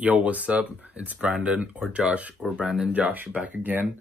Yo, what's up? It's Brandan or Josh or Brandan Josh back again.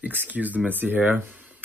Excuse the messy hair.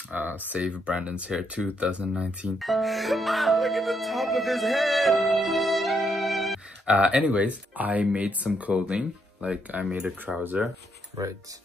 Uh, save Brandan's hair 2019. ah, look at the top of his head! Uh, anyways, I made some clothing. Like, I made a trouser right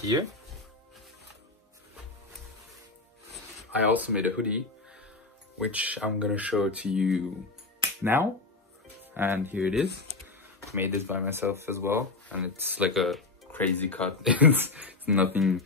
here. I also made a hoodie, which I'm gonna show to you now. And here it is made this by myself as well and it's like a crazy cut. It's, it's nothing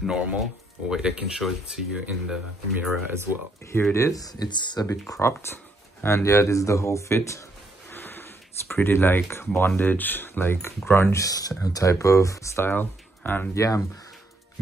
normal. Wait i can show it to you in the mirror as well. Here it is. It's a bit cropped and yeah this is the whole fit. It's pretty like bondage like grunge type of style. And yeah i'm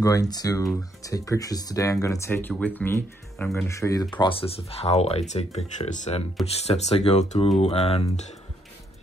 going to take pictures today. I'm going to take you with me and i'm going to show you the process of how i take pictures and which steps i go through and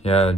yeah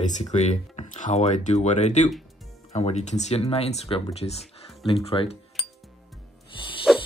basically how I do what I do and what you can see on my Instagram, which is linked right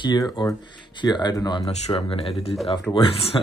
here or here. I don't know. I'm not sure. I'm to edit it afterwards.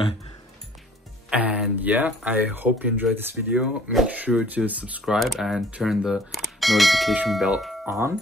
and yeah, I hope you enjoyed this video. Make sure to subscribe and turn the notification bell on,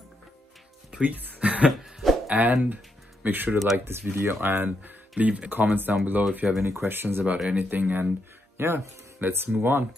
please. and make sure to like this video and leave comments down below if you have any questions about anything. And yeah, let's move on.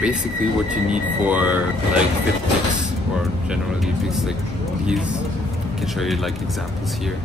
Basically what you need for like fit pics or generally these like these I can show you like examples here.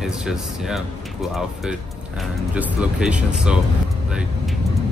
It's just yeah, cool outfit and just the location. So like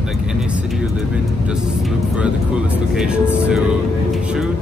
like any city you live in, just look for the coolest locations to shoot.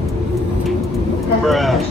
Bruh.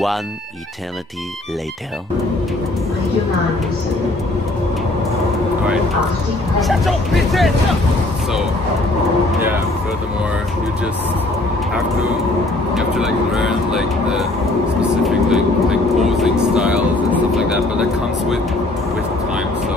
One eternity later. Alright. Shut up, bitch! So, yeah, furthermore, you just have to, you have to like learn like the specific like, like posing styles and stuff like that, but that comes with, with time, so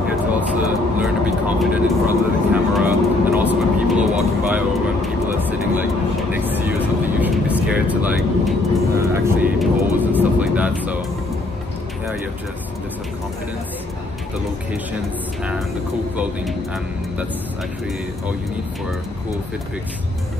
you have to also learn to be confident in front of the camera and also when people are walking by or when people are sitting like next to you scared to like uh, actually pose and stuff like that. So yeah, you have just, just have confidence, the locations and the cool clothing and that's actually all you need for cool fit pics.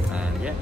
And yeah.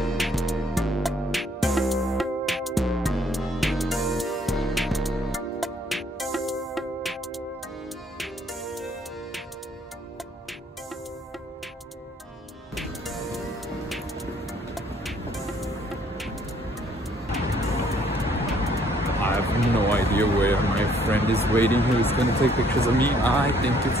No idea where my friend is waiting who's gonna take pictures of me. I think it's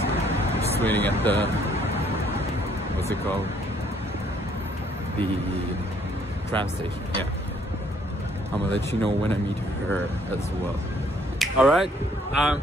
just waiting at the what's it called? The tram station, yeah. I'm gonna let you know when I meet her as well. Alright. Um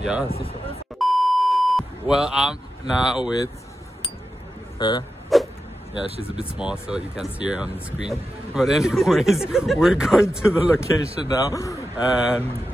Yeah, Well I'm now with her yeah she's a bit small so you can't see her on the screen but anyways we're going to the location now. And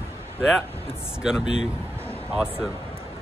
yeah it's gonna be awesome.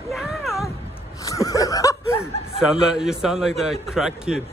Yeah. Sound like you sound like that crack kid.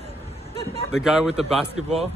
The guy with the basketball.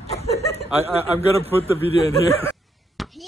I, I i'm gonna put the video in here. Yeah.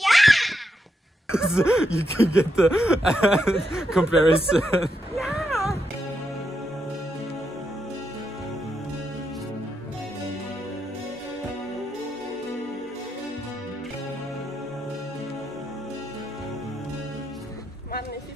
So you can get the comparison. Mann,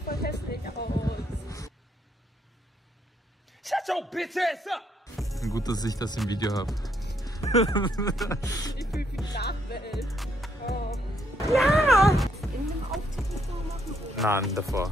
ich sehe voll hässlich aus. Shut your bitch ass up! Gut, dass ich das im Video habe. Ich fühle viel Nachwelt. Oh. Ja! In dem Aufzug so machen. None davor.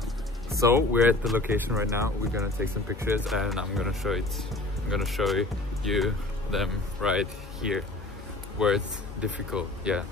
So we're at the location right now. We're gonna take some pictures and I'm gonna show it. I'm gonna show you them right here, where it's difficult. Yeah.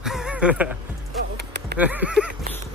Oh.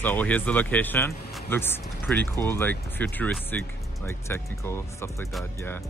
so here's the location. Looks pretty cool, like futuristic, like technical stuff like that. Yeah.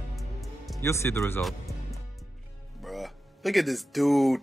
You'll see the result. Bruh. Look at this dude.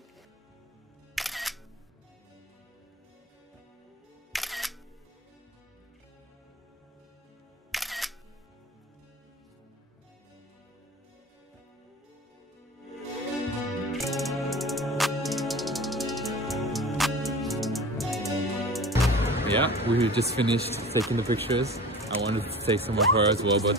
We just finished taking the pictures. I wanted to take some of her as well, but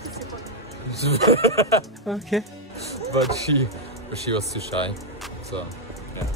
okay. But she, but she was too shy, so yeah.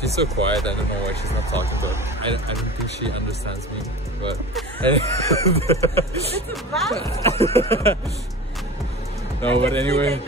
She's so quiet. I don't know why she's not talking, but I, I don't think she understands me. But no, but anyway.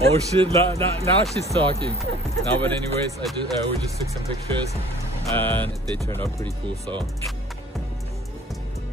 Oh shit! Now, now, now she's talking. Now, but anyways, I just uh, we just took some pictures, and they turned out pretty cool. So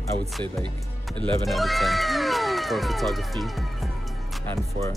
I would say like 11 out of 10 for photography and for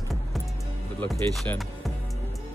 the location.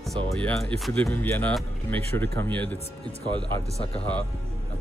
So yeah, if you live in Vienna, make sure to come here. It's it's called Altes AKH,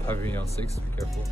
Pavilion 6. Be careful.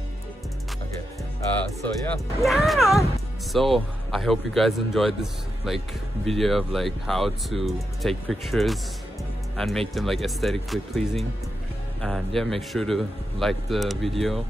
Okay. Uh, so yeah. Yeah. So I hope you guys enjoyed this like video of like how to take pictures and make them like aesthetically pleasing. And yeah, make sure to like the video.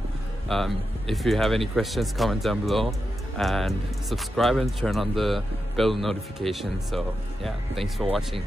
Um, if you have any questions, comment down below and subscribe and turn on the bell notification. So yeah, thanks for watching.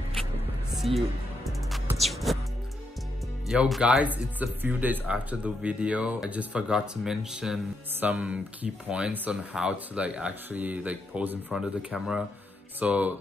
See you. Yo guys, it's a few days after the video. I just forgot to mention some key points on how to like actually like pose in front of the camera. So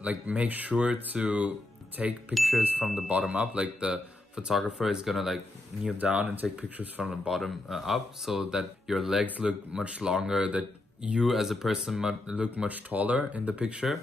like make sure to take pictures from the bottom up. Like the photographer is gonna like kneel down and take pictures from the bottom uh, up so that your legs look much longer, that you as a person might look much taller in the picture.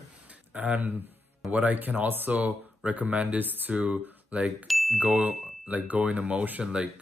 And what I can also recommend is to like go like go in a motion like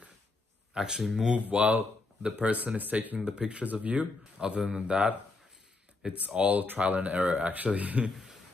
actually move while the person is taking the pictures of you. Other than that it's all trial and error actually.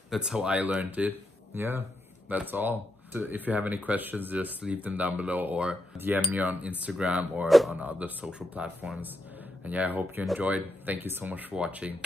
That's how i learned it. Yeah that's all if you have any questions just leave them down below or dm me on instagram or on other social platforms. And yeah i hope you enjoyed. Thank you so much for watching.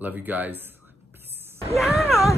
Love you guys. Yeah.